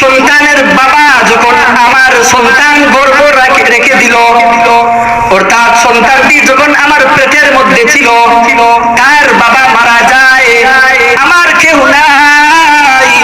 সন্তানের বাবা যখন আমার সন্তান গর্ভ রাখে- দিল অর্থাৎ সন্তানটি যখন আমার পেটের মধ্যে ছিল, তার বাবা মারা যায়। আমার কেউ নাই।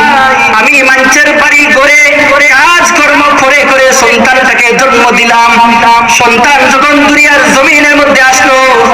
আমি মানুষের বাড়ি করে কাজ কর্ম করে করে সন্তানটাকে জন্ম দিলাম। সন্তান যখন দুনিয়ার জমিনের মধ্যে আসলো,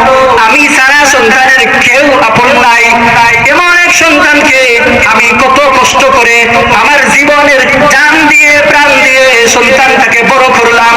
আমি সারা সন্তানের কেউ আপন নাই। এমন এক সন্তানকে আমি কত কষ্ট করে আমার জীবনের জান দিয়ে প্রাণ দিয়ে সন্তানটাকে বড় করলাম।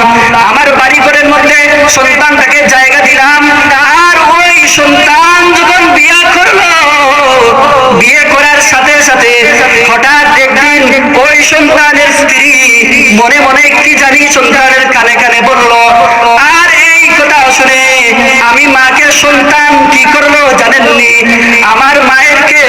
আমার বাড়ি ঘরের মধ্যে সন্তানটাকে জায়গা দিলাম। আর ওই সন্তান যখন বিয়ে করল, বিয়ে করার সাথে সাথে হঠাৎ একদিন ওই সন্তানের স্ত্রী মনে মনে কি জানি সন্তানের কানে কানে বলল, আর এই কথা শুনে আমি মাকে সন্তান কি করল জানেননি? আমার মায়েরকে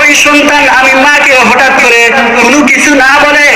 ওই সন্তান আমি মাকে হঠাৎ করে কোনো কিছু না বলে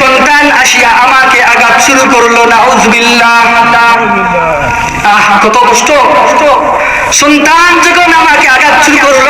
সন্তান আসিয়া আমাকে আঘাত শুরু করল না আহ, কত কষ্ট। সন্তান যখন আমাকে আঘাত শুরু করল,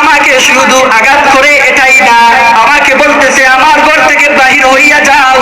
আমাকে শুধু আঘাত করে এটাই না, আমাকে বলতেছে, আমার ঘর থেকে বাহির হইয়া যাও।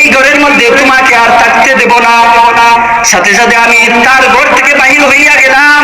এই ঘরের মধ্যে তোমাকে আর থাকতে দেব না। সাথে সাথে আমি তার ঘর থেকে বাহির হইয়া গেলাম।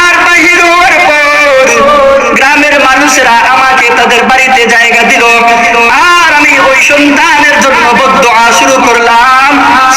আর বাহির হওয়ার পর গ্রামের মানুষেরা আমাকে তাদের বাড়িতে জায়গা দিল। আর আমি ওই সন্তানের জন্য বদ্ধ শুরু করলাম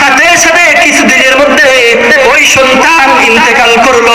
সাথে সাথে কিছুদিনের মধ্যে ওই সন্তান ইন্তেকাল করল।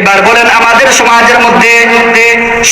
এবার বলেন, আমাদের সমাজের মধ্যে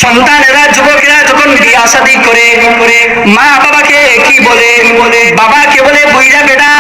সন্তানেরা, যুবকেরা যখন বিয়া শাদী করে মা বাবাকে কি বলে? বাবাকে বলে বইরা বেডা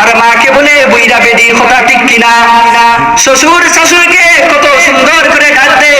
আর মাকে বলে বইরা বেডি কথা ঠিক কিনা? শ্বশুর শাশুড়িকে কত সুন্দর করে ডাক দে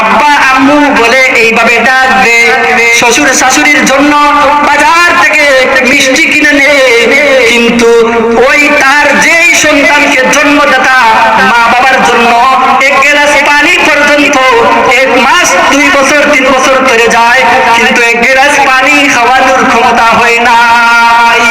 আব্বা, আম্মু বলে, এইভাবে ডাক দে। শ্বশুর শাশুড়ির জন্য বাজার থেকে মিষ্টি কিনে নে কিন্তু ওই তার যেই সন্তানকে জন্মদাতা মা বাবার জন্য এক গ্লাস পানি পর্যন্ত এক মাস তিন বছর ধরে যায়, কিন্তু এক গ্লাস পানি খাওয়ানোর ক্ষমতা হয় নাই।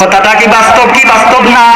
কথাটা কি বাস্তব কি বাস্তব না?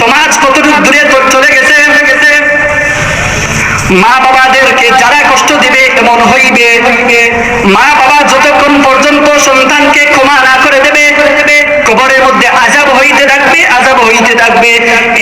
সমাজ কতটুকু দূরে চলে গেছে? মা বাবাদেরকে যারা কষ্ট দিবে, এমন হইবে। মা বাবা যতক্ষণ পর্যন্ত সন্তানকে ক্ষমা না কবরের মধ্যে আজাব হইতে থাকবে আজাব হইতে থাকবে।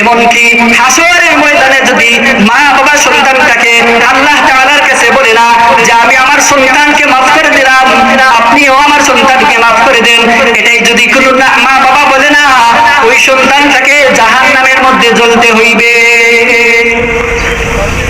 এমনকি হাসরের ময়দানে যদি মা বাবা সন্তানটাকে আল্লাহ তাআলার কাছে বলে না যে, আমি আমার সন্তানকে মাফ করে দিলাম, আপনিও আমার সন্তানকে মাফ করে দেন, এটাই যদি কোনো মা বাবা বলে না ওই সন্তানটাকে জাহান্নামের মধ্যে জ্বলতে হইবে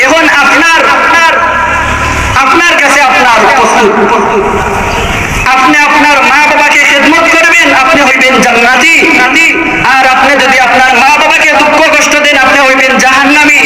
এখন আপনার আপনার আপনার কাছে আপনার প্রস্তুত আপনি আপনার মা বাবাকে খেদমত করবেন আপনি হইবেন জান্নাতি আর আপনি যদি আপনার মা বাবাকে দুঃখ কষ্ট দেন আপনি হইবেন জাহান্নামী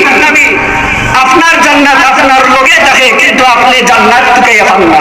আপনার জান্নাত আপনার লোকে থাকে কিন্তু আপনি জান্নাত থেকে পান না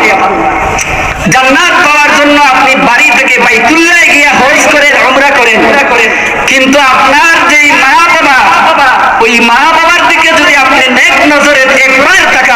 জান্নাত পাওয়ার জন্য আপনি বাড়ি থেকে বাইতুল্লাহ গিয়ে হজ করেন উমরা করেন কিন্তু আপনার যেই মা বাবা ওই মা বাবার দিকে যদি আপনি নেক নজরে একবার টাকা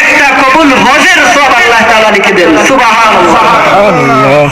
একটা কবুল হজের সব আল্লাহ তাআলা লিখে দেন। সুবহানাল্লাহ।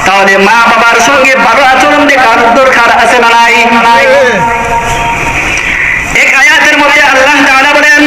তাহলে মা বাবার সঙ্গে ভালো আচরণ দেখার দরকার আছে না নাই? এক আয়াতের মধ্যে আল্লাহ তাআলা বলেন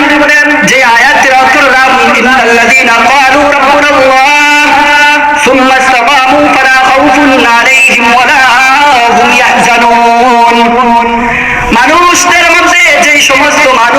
যে আয়াতের অর্থ রাম ইন্নাল্লাযীনা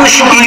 মানুষ ঈমান